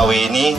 KW ini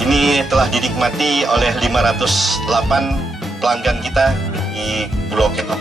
ini telah dinikmati oleh 508 pelanggan kita di Pulau Kelong,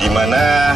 di mana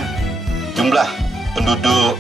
jumlah penduduk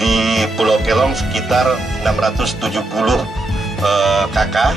di Pulau Kelong sekitar 670 eh, kakak.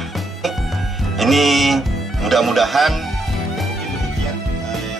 Ini mudah-mudahan eh,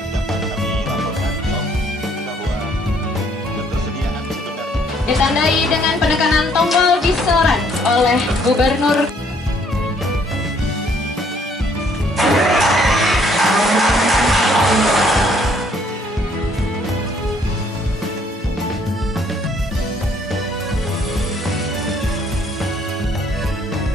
Ditandai dengan penekanan tombol disoran oleh Gubernur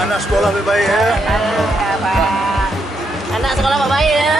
Anak-anak sekolah lebih baik ya. Anak sekolah Pak baik ya.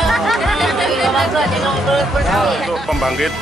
Bersih. Untuk pembangkit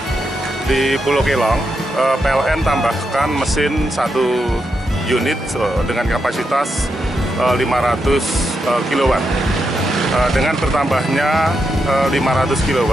di Pulau Kelong, eh, PLN tambahkan mesin satu unit eh, dengan kapasitas eh, 500 eh, kW. Dengan bertambahnya eh, 500 kW,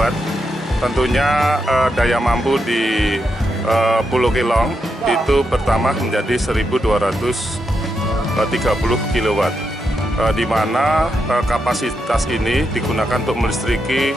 tentunya daya mampu di Pulau Kelong itu bertambah menjadi 1230 kW eh, di mana eh, kapasitas ini digunakan untuk melistriki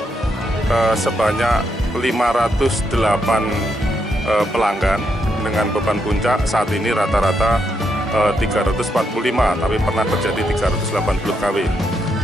eh, sebanyak 508 eh, pelanggan dengan beban puncak. Saat ini rata-rata eh, 345 tapi pernah terjadi 380 kW.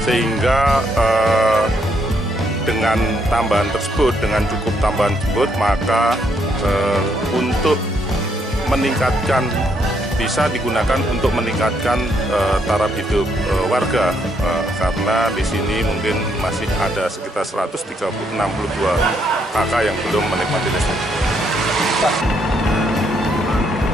Sehingga eh, dengan tambahan tersebut dengan cukup tambahan tersebut maka eh, untuk meningkatkan bisa digunakan untuk meningkatkan eh, taraf hidup eh, warga Eh, karena di sini mungkin masih ada sekitar 132 kakak yang belum menikmati listrik.